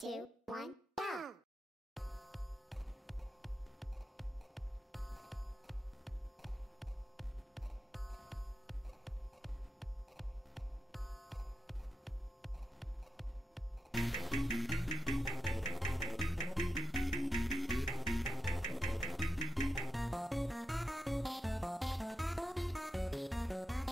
two, one.